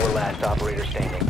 Four last operator standing.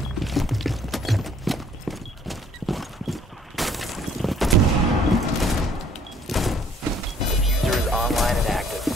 Diffuser is online and active.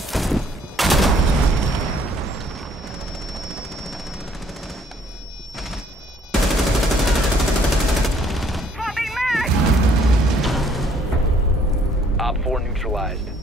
OPFOR neutralized.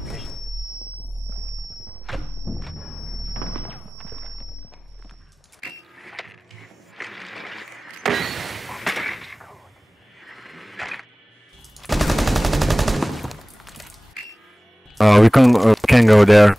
Uh, we can uh, can go there.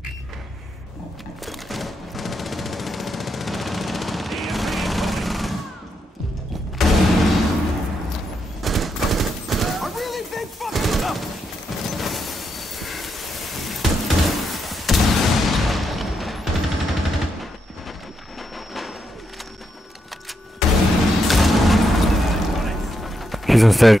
He's on stairs.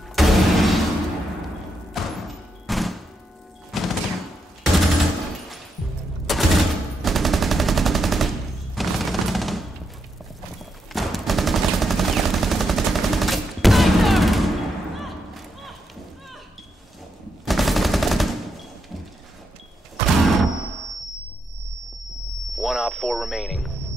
One OPFOR remaining.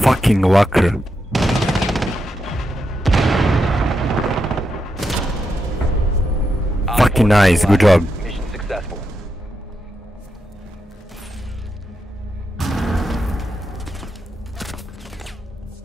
Fucking locker. Fucking nice, good job. Mission successful.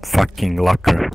Fucking locker.